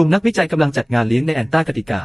กลุ่มนักวิจัยกำลังจัดงานเลี้ยงในแอนตาร์กติกา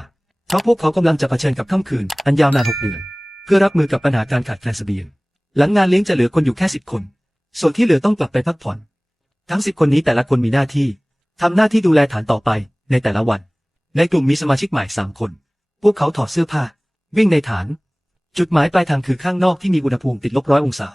เพราะพวกเขากำลังจะเผชิญกับค่ำคืน อันยาวนานหกเดือน เพื่อรับมือกับปัญหาการขาดแคลนเสบียง หลังงานเลี้ยงจะเหลือคนอยู่แค่สิบคน ส่วนที่เหลือต้องกลับไปพักผ่อน ทั้งสิบคนนี้แต่ละคนมีหน้าที่ทำหน้าที่ดูแลฐานต่อไปในแต่ละวัน ในกลุ่มมีสมาชิกใหม่สามคน พวกเขาถอดเสื้อผ้า วิ่งในฐาน จุดหมายปลายทางคือข้างนอกที่มีอุณหภูมิติดลบร้อยองศา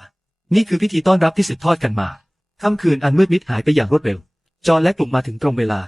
นี่คือพิธีต้อนรับที่สืบทอดกันมาค่ำคืนอันมืดมิดหายไปอย่างรวดเร็ว จอห์นและกลุ่มมาถึงตรงเวลา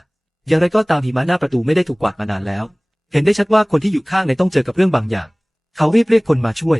อย่างไรก็ตามหิมะหน้าประตูไม่ได้ถูกกวาดมานานแล้ว เห็นได้ชัดว่าคนที่อยู่ข้างในต้องเจอกับเรื่องบางอย่าง เขารีบเรียกคนมาช่วย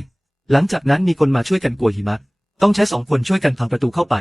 หลังจากนั้นมีคนมาช่วยกันกลัวหิมะ ต้องใช้สองคนช่วยกันพังประตูเข้าไป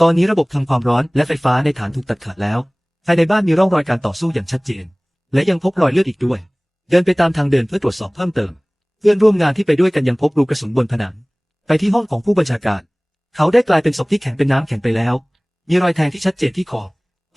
ตอนนี้ระบบทำความร้อนและไฟฟ้าในฐานถูกตัดขาดแล้ว ภายในบ้านมีร่องรอยการต่อสู้อย่างชัดเจน และยังพบรอยเลือดอีกด้วย เดินไปตามทางเดินเพื่อตรวจสอบเพิ่มเติม เพื่อนร่วมงานที่ไปด้วยกันยังพบรูกระสุนบนผนัง ไปที่ห้องของผู้บัญชาการ เขาได้กลายเป็นศพที่แข็งเป็นน้ำแข็งไปแล้ว มีรอยแทงที่ชัดเจนที่คอ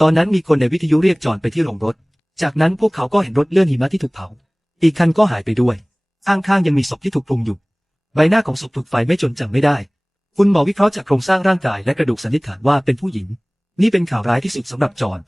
ตอนนั้นมีคนในวิทยุเรียกจอห์นไปที่โรงรถ จากนั้นพวกเขาก็เห็นรถเลื่อนหิมะที่ถูกเผา อีกคันก็หายไปด้วยข้างๆยังมีศพที่ถูกคลุมอยู่ ใบหน้าของศพถูกไฟไม่จนจำไม่ได้ คุณหมอวิเคราะห์จากโครงสร้างร่างกายและกระดูกสันนิษฐานว่าเป็นผู้หญิง นี่เป็นข่าวร้ายที่สุดสำหรับจอห์น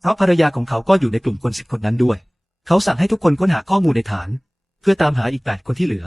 เพราะภรรยาของเขาก็อยู่ในกลุ่มคนสิบคนนั้นด้วย เขาสั่งให้ทุกคนค้นหาข้อมูลในฐาน เพื่อตามหาอีกแปดคนที่เหลือ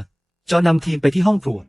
จอนนำทีมไปที่ห้องครัว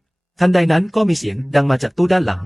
ทันใดนั้นก็มีเสียงดังมาจากตู้ด้านหลัง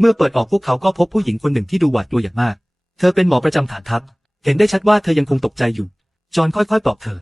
เมื่อเปิดออกพวกเขาก็พบผู้หญิงคนหนึ่งที่ดูหวาดกลัวอย่างมาก เธอเป็นหมอประจำฐานทัพ เห็นได้ชัดว่าเธอยังคงตกใจอยู่ จอห์นค่อยๆปลอบเธอ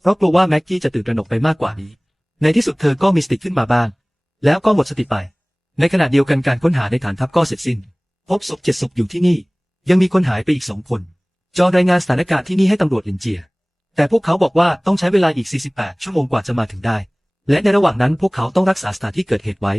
เพราะกลัวว่าแม็กกี้จะตื่นตระหนกไปมากกว่านี้ ในที่สุดเธอก็มีสติขึ้นมาบ้าง แล้วก็หมดสติไป ในขณะเดียวกันการค้นหาในฐานทัพก็เสร็จสิ้น พบศพเจ็ดศพอยู่ที่นี่ ยังมีคนหายไปอีกสองคน จอห์นรายงานสถานการณ์ที่นี่ให้ตำรวจลินเจีย แต่พวกเขาบอกว่าต้องใช้เวลาอีก 48 ชั่วโมงกว่าจะมาถึงได้ และในระหว่างนั้นพวกเขาต้องรักษาสถานที่เกิดเหตุไว้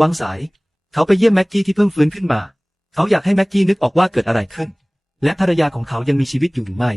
วางสาย เขาไปเยี่ยมแม็กกี้ที่เพิ่งฟื้นขึ้นมา เขาอยากให้แม็กกี้นึกออกว่าเกิดอะไรขึ้น และภรรยาของเขายังมีชีวิตอยู่หรือไม่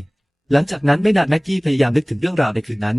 หลังจากนั้นไม่นานแม็กกี้พยายามนึกถึงเรื่องราวในคืนนั้น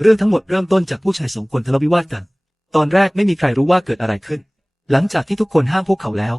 เรื่องทั้งหมดเริ่มต้นจากผู้ชายสองคนทะเลาะวิวาทกัน ตอนแรกไม่มีใครรู้ว่าเกิดอะไรขึ้น หลังจากที่ทุกคนห้ามพวกเขาแล้ว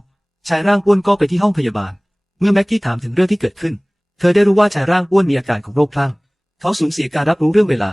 ชายร่างอ้วนก็ไปที่ห้องพยาบาล เมื่อแม็กกี้ถามถึงเรื่องที่เกิดขึ้น เธอได้รู้ว่าชายร่างอ้วนมีอาการของโรคคลั่งเขาสูญเสียการรับรู้เรื่องเวลา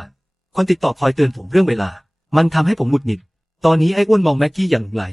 คนติดต่อคอยเตือนผมเรื่องเวลา มันทำให้ผมหงุดหงิด ตอนนี้ไอ้อ้วนมองแม็กกี้อย่างหลงไหล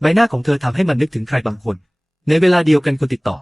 ใบหน้าของเธอทำให้มันนึกถึงใครบางคน ในเวลาเดียวกันคนติดต่อ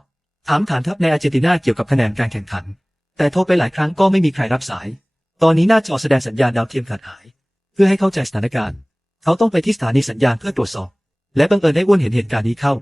ถามฐานทัพในอาร์เจนตินาเกี่ยวกับคะแนนการแข่งขัน แต่โทรไปหลายครั้งก็ไม่มีใครรับสาย ตอนนี้หน้าจอแสดงสัญญาณดาวเทียมขาดหาย เพื่อให้เข้าใจสถานการณ์ เขาต้องไปที่สถานีสัญญาณเพื่อตรวจสอบ และบังเอิญได้อ้วนเห็นเหตุการณ์นี้เข้า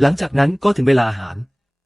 หลังจากนั้นก็ถึงเวลาอาหาร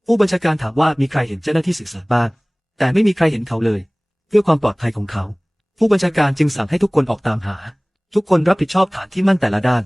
ผู้บัญชาการถามว่ามีใครเห็นเจ้าหน้าที่สื่อสารบ้าง แต่ไม่มีใครเห็นเขาเลย เพื่อความปลอดภัยของเขา ผู้บัญชาการจึงสั่งให้ทุกคนออกตามหา ทุกคนรับผิดชอบฐานที่มั่นแต่ละด้าน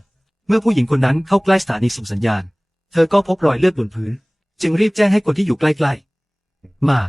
เมื่อผู้หญิงคนนั้นเข้าใกล้สถานีส่งสัญญาณ เธอก็พบรอยเลือดบนพื้น จึงรีบแจ้งให้คนที่อยู่ใกล้ๆ มา